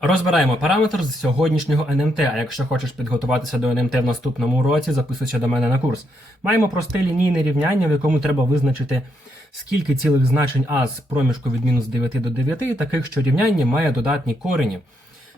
Розбираємо параметр з сьогоднішнього НМТ. А якщо хочеш підготуватися до НМТ в наступному році, записуйся до мене на курс. Маємо просте лінійне рівняння, в якому треба визначити, скільки цілих значень А з проміжку від мінус 9 до 9, таких, що рівняння має додатні корені.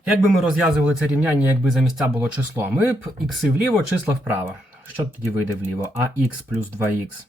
Якби ми розв'язували це рівняння, якби за місця було число, ми б ікси вліво, числа вправо. Що тоді вийде вліво? АХ плюс 2х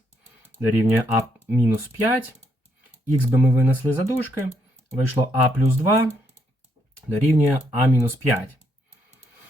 дорівнює А мінус 5. Х би ми винесли за дужки. Вийшло А плюс 2 дорівнює А мінус 5.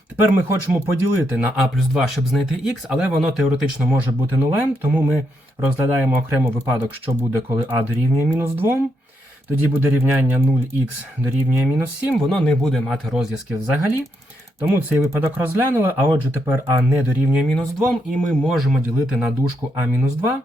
Тепер ми хочемо поділити на А плюс 2, щоб знайти х, але воно теоретично може бути нулем, тому ми розглядаємо окремо випадок, що буде, коли А дорівнює мінус 2. Тоді буде рівняння 0х дорівнює мінус 7, воно не буде мати розв'язків взагалі. Тому цей випадок розглянули, а отже, тепер А не дорівнює мінус 2, і ми можемо ділити на дужку А мінус 2.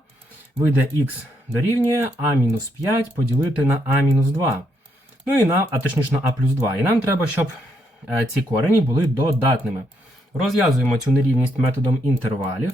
Вийде х дорівнює А мінус 5 поділити на А мінус 2. Ну і на, а точніше на А плюс 2. І нам треба, щоб е, ці корені були додатними. Розв'язуємо цю нерівність методом інтервалів.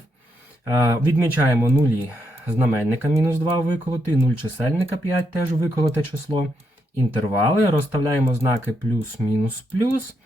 Е, відмічаємо нулі знаменника мінус 2 виколоти, 0 чисельника 5 теж виколоте число. Інтервали, розставляємо знаки плюс, мінус, плюс.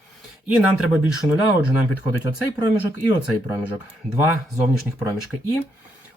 І нам треба більше нуля, отже, нам підходить оцей проміжок і оцей проміжок. Два зовнішніх проміжки. І,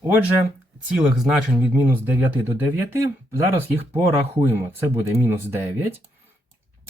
отже, цілих значень від мінус 9 до 9, зараз їх порахуємо. Це буде мінус 9,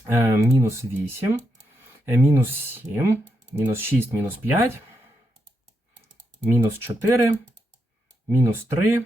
е, мінус 8, е, мінус 7, мінус 6, мінус 5, мінус 4, мінус 3,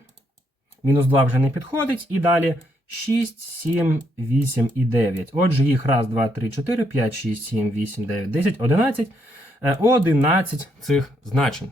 мінус 2 вже не підходить. І далі 6, 7, 8 і 9. Отже, їх 1, 2, 3, 4, 5, 6, 7, 8, 9, 10, 11. Е, 11 цих значень.